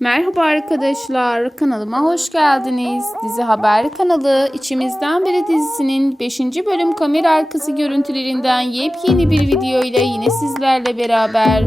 Merhaba arkadaşlar, kanalıma hoş geldiniz. Dizi Haber kanalı İçimizden Biri dizisinin 5. bölüm kamera arkası görüntülerinden yepyeni bir video ile yine sizlerle beraber.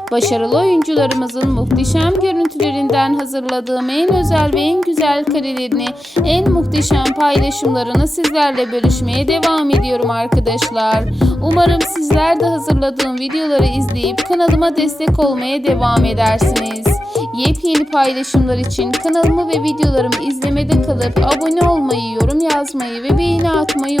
Başarılı oyuncularımızın muhteşem görüntülerinden hazırladığım en özel ve en güzel karelerini, en muhteşem paylaşımlarını sizlerle bölüşmeye devam ediyorum arkadaşlar. Umarım sizler de hazırladığım videoları izleyip kanalıma destek olmaya devam edersiniz. Yepyeni paylaşımlar için kanalımı ve videolarımı izlemede kalıp abone olmayı, yorum yazmayı ve beğeni atmayı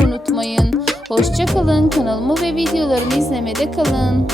unutmayın. Hoşçakalın. Kanalımı ve videolarımı izlemede kalın.